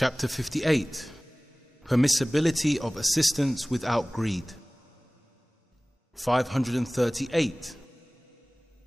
Chapter 58 Permissibility of assistance without greed. 538.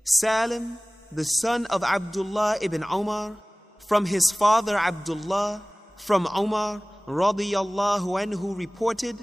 Salim, the son of Abdullah ibn Omar, from his father Abdullah, from Umar radiyallahu anhu reported,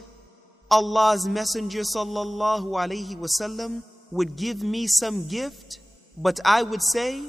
Allah's Messenger sallallahu alaihi wasallam would give me some gift, but I would say,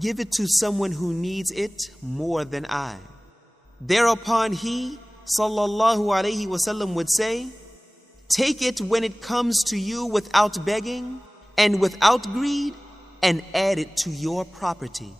give it to someone who needs it more than I. Thereupon he sallallahu alaihi wasallam would say, Take it when it comes to you without begging and without greed, and add it to your property.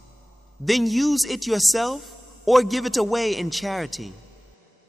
Then use it yourself or give it away in charity.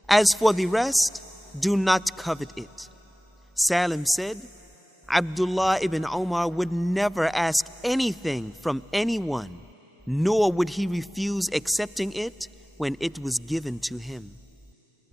As for the rest, do not covet it. Salim said, Abdullah ibn Omar would never ask anything from anyone, nor would he refuse accepting it when it was given to him.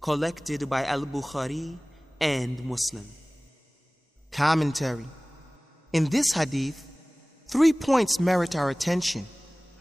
Collected by Al Bukhari and Muslim. Commentary In this hadith, three points merit our attention.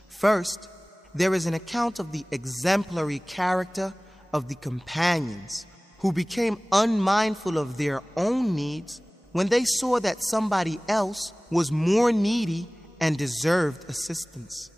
First, there is an account of the exemplary character of the companions who became unmindful of their own needs when they saw that somebody else was more needy and deserved assistance.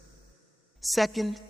Second,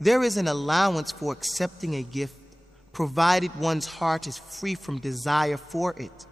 there is an allowance for accepting a gift provided one's heart is free from desire for it.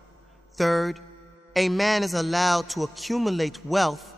Third, a man is allowed to accumulate wealth,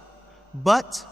but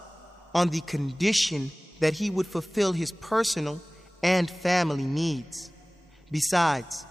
on the condition that he would fulfill his personal and family needs. Besides,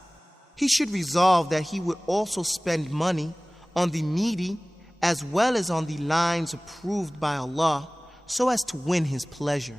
he should resolve that he would also spend money on the needy as well as on the lines approved by Allah so as to win his pleasure.